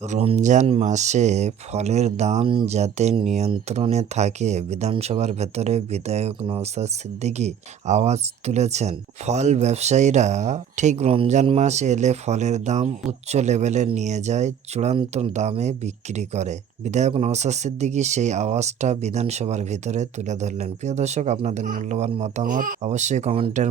রমজান মাসে ফলের দাম যাতে নিয়ন্ত্রণে থাকে, বিধানসভার ভেতরে বিধায়ক নওশাদ সিদ্দিকী আওয়াজ তুলেছেন। ফল ব্যবসায়ীরা ঠিক রমজান মাস এলে ফলের দাম উচ্চ লেভেলে নিয়ে যায়, চূড়ান্ত দামে বিক্রি করে। বিধায়ক নওশাদ সিদ্দিকী সেই আওয়াজটা বিধানসভার ভিতরে তুলে ধরলেন। প্রিয় দর্শক, আপনাদের মূল্যবান মতামত অবশ্যই কমেন্টের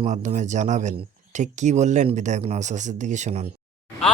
মাধ্যমে জানাবেন। ঠিক কি বললেন বিধায়ক নওশাদ সিদ্দিকী, শুনুন।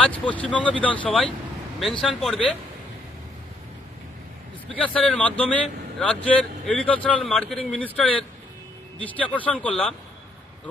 আজ পশ্চিমবঙ্গ বিধানসভায় মেনশন পর্বে স্পিকার স্যারের মাধ্যমে রাজ্যের এগ্রিকালচারাল মার্কেটিং মিনিস্টারের দৃষ্টি আকর্ষণ করলাম।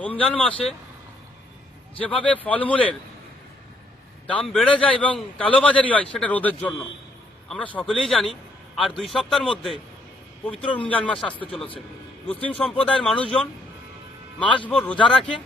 রমজান মাসে যেভাবে ফলমূলের দাম বেড়ে যায় এবং কালোবাজারি হয়, সেটা রোধের জন্য। আমরা সকলেই জানি, আর দুই সপ্তাহের মধ্যে পবিত্র রমজান মাস আসতে চলেছে। মুসলিম সম্প্রদায়ের মানুষজন মাসভর রোজা রাখে,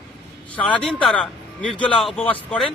সারাদিন তারা নির্জলা উপবাস করেন,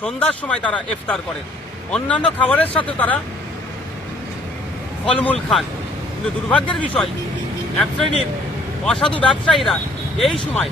সন্ধ্যার সময় তারা ইফতার করেন। অন্যান্য খাবারের সাথে তারা ফলমূল খান। কিন্তু দুর্ভাগ্যের বিষয়, এক শ্রেণির অসাধু ব্যবসায়ীরা এই সময়,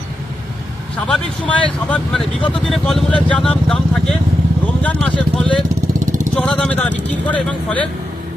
স্বাভাবিক সময়ে স্বাভাবিক মানে বিগত দিনে ফলমূলের যা দাম দাম থাকে, রমজান মাসে ফলের চড়া দামে তারা বিক্রি করে এবং ফলের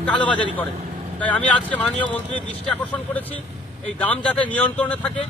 কালোবাজারি করে। তাই আমি আজকে মাননীয় মন্ত্রীর দৃষ্টি আকর্ষণ করেছি, এই দাম যাতে নিয়ন্ত্রণে থাকে,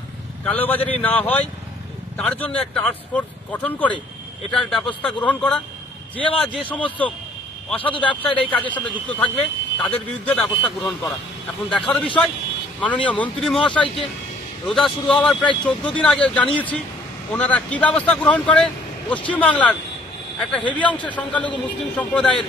কালোবাজারি না হয়, তার জন্য একটা ফোর্স গঠন করে এটার ব্যবস্থা গ্রহণ করা। যে বা যে সমস্ত অসাধু ব্যবসায়ীরা এই কাজের সাথে যুক্ত থাকবে তাদের বিরুদ্ধে ব্যবস্থা গ্রহণ করা। এখন দেখার বিষয়, মাননীয় মন্ত্রী মহাশয়কে রোজা শুরু হওয়ার প্রায় চোদ্দ দিন আগে জানিয়েছি, ওনারা কি ব্যবস্থা গ্রহণ করে? পশ্চিমবাংলার একটা হেভি অংশের সংখ্যালঘু মুসলিম সম্প্রদায়ের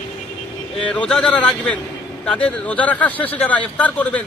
রোজা যারা রাখবেন, তাদের রোজা রাখার শেষে যারা ইফতার করবেন,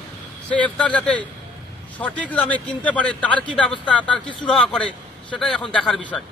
সেই ইফতার যাতে সঠিক দামে কিনতে পারে, তার কি ব্যবস্থা, তার কি সুরাহা করে, সেটাই এখন দেখার বিষয়।